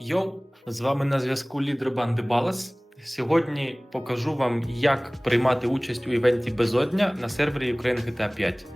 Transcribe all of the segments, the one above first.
Йоу, з вами на зв'язку лідер банди Балас. Сьогодні покажу вам, як приймати участь у івенті Безодня на сервері Ukraine GTA 5.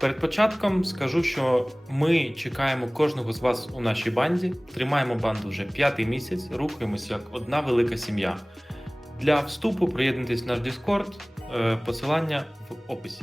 Перед початком скажу, що ми чекаємо кожного з вас у нашій банді. Тримаємо банду вже п'ятий місяць, рухаємось як одна велика сім'я. Для вступу приєднуйтесь в наш Discord, е, посилання в описі.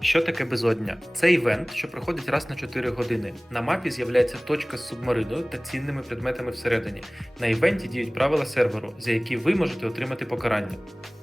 Що таке безодня? Це івент, що проходить раз на 4 години. На мапі з'являється точка з субмариною та цінними предметами всередині. На івенті діють правила серверу, за які ви можете отримати покарання.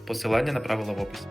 Посилання на правила в описі.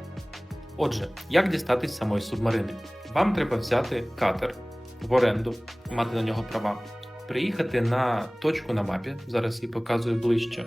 Отже, як дістатись самої субмарини? Вам треба взяти катер в оренду, мати на нього права, приїхати на точку на мапі, зараз її показую ближче.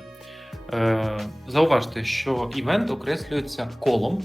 Е, зауважте, що івент окреслюється колом,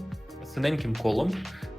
синеньким колом.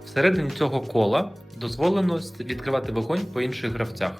Всередині цього кола дозволено відкривати вогонь по інших гравцях.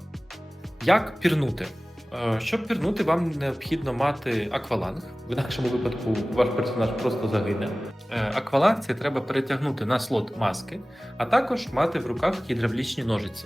Як пірнути? Е, Щоб пірнути, вам необхідно мати акваланг. В інакшому випадку ваш персонаж просто загине. Е, Акваланг це треба перетягнути на слот маски, а також мати в руках гідравлічні ножиці.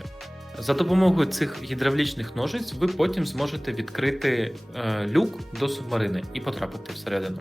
За допомогою цих гідравлічних ножиць ви потім зможете відкрити е, люк до субмарини і потрапити всередину.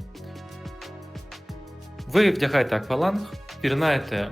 Ви вдягаєте акваланг, пірнаєте е,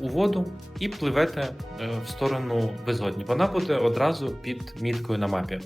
у воду і пливете е, в сторону безодні. Вона буде одразу під міткою на мапі.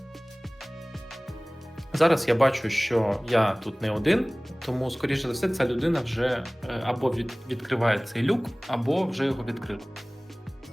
Зараз я бачу, що я тут не один, тому, скоріше за все, ця людина вже е, або від, відкриває цей люк, або вже його відкрила.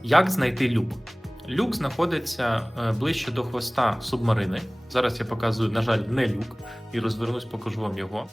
Як знайти люк? Люк знаходиться ближче до хвоста субмарини. Зараз я показую, на жаль, не люк, і розвернусь, покажу вам його.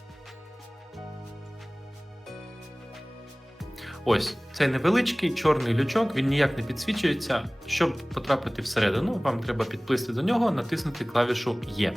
Ось цей невеличкий чорний лючок, він ніяк не підсвічується. Щоб потрапити всередину, вам треба підплисти до нього, натиснути клавішу Є.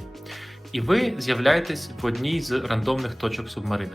І ви з'являєтесь в одній з рандомних точок субмарини.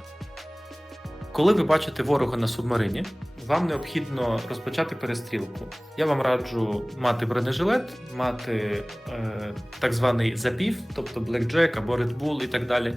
Коли ви бачите ворога на субмарині, вам необхідно розпочати перестрілку. Я вам раджу мати бронежилет, мати е, так званий запів, тобто блекджек або Bull і так далі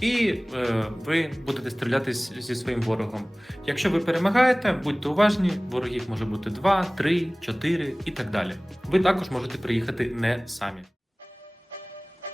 І е, ви будете стрілятись зі своїм ворогом. Якщо ви перемагаєте, будьте уважні, ворогів може бути 2, 3, 4 і так далі. Ви також можете приїхати не самі.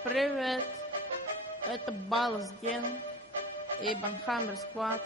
Привет, это Балас Ген и Банхаммер Сквад.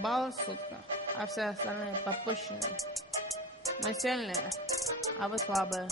Балас сутка, а все остальные попущены. Мы сильные, а вы слабые.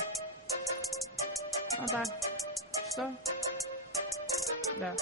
Ну так, что? Да.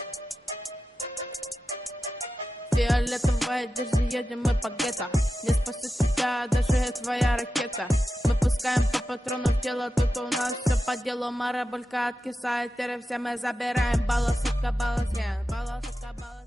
Фиолетовая одежда, едем мы по гетто Не спасет тебя даже твоя ракета Мы пускаем по патрону в тело, тут у нас все по делу Марабулька откисает, теперь все мы забираем Баласутка, баласен, баласутка, баласен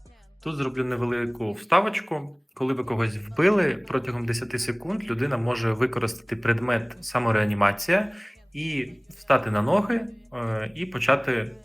Тут зроблю невелику вставочку. Коли ви когось вбили, протягом 10 секунд людина може використати предмет самореанімація і встати на ноги е, і почати,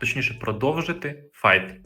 точніше, продовжити файт.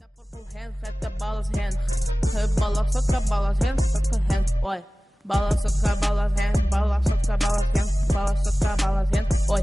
Ой, баласутка, балас hand Баласутка, балас hand Баласутка, балас Ой,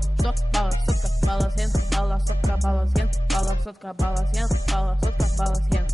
hand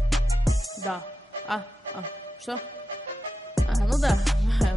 Да, а, а, что? А, ну да,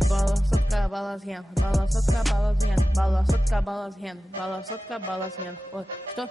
баласотка, баласген, баласотка, баласген, баласотка, баласген, баласотка, баласген. Ой? Что?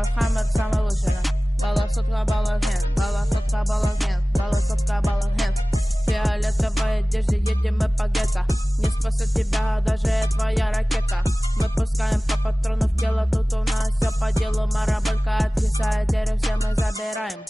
Абрахамед самый лучший, да. Баласотка, баласген, баласотка, баласген, баласотка, баласген. Фиолетовой одежде едем мы по гетто. Не спасет тебя даже твоя ракета Мы пускаем по патрону в тело Тут у нас все по делу. Мараболька откисает, теперь все мы забираем.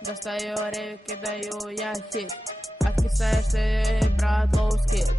Достаю ревик и даю я хит. Откисаешь ты, брат, low skill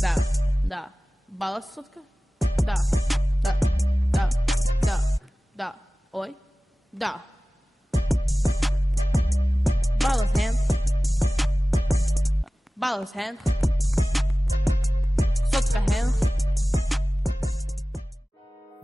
Да, да? Да, да, да, да, да Ой, да Ballas hand. Ballas hand. Сотка hand.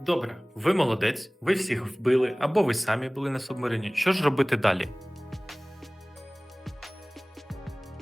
Добре, ви молодець, ви всіх вбили, або ви самі були на субмарині. Що ж робити далі?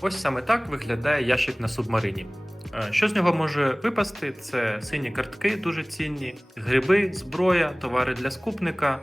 Ось саме так виглядає ящик на субмарині. Е, Що з нього може випасти? Це сині картки, дуже цінні, гриби, зброя, товари для скупника,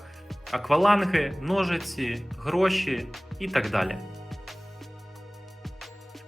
акваланги, ножиці, гроші і так далі.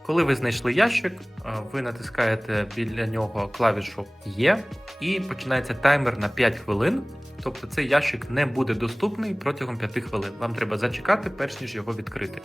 Коли ви знайшли ящик, е, ви натискаєте біля нього клавішу Є і починається таймер на 5 хвилин. Тобто цей ящик не буде доступний протягом 5 хвилин. Вам треба зачекати, перш ніж його відкрити.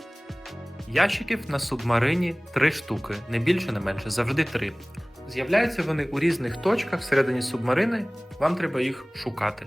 Ящиків на субмарині 3 штуки, не більше, не менше, завжди 3. З'являються вони у різних точках всередині субмарини, вам треба їх шукати.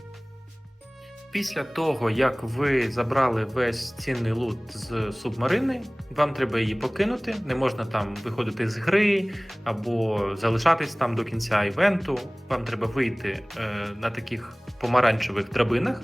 Після того, як ви забрали весь цінний лут з субмарини, вам треба її покинути. Не можна там виходити з гри або залишатись там до кінця івенту. Вам треба вийти е, на таких помаранчевих драбинах,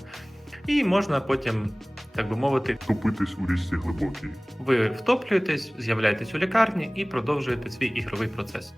і можна потім, так би мовити, Топитись у річці глибокій. ви втоплюєтесь, з'являєтесь у лікарні і продовжуєте свій ігровий процес.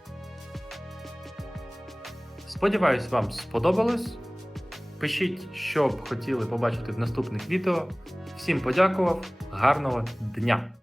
Сподіваюсь, вам сподобалось. Пишіть, що б хотіли побачити в наступних відео. Всім подякував, гарного дня!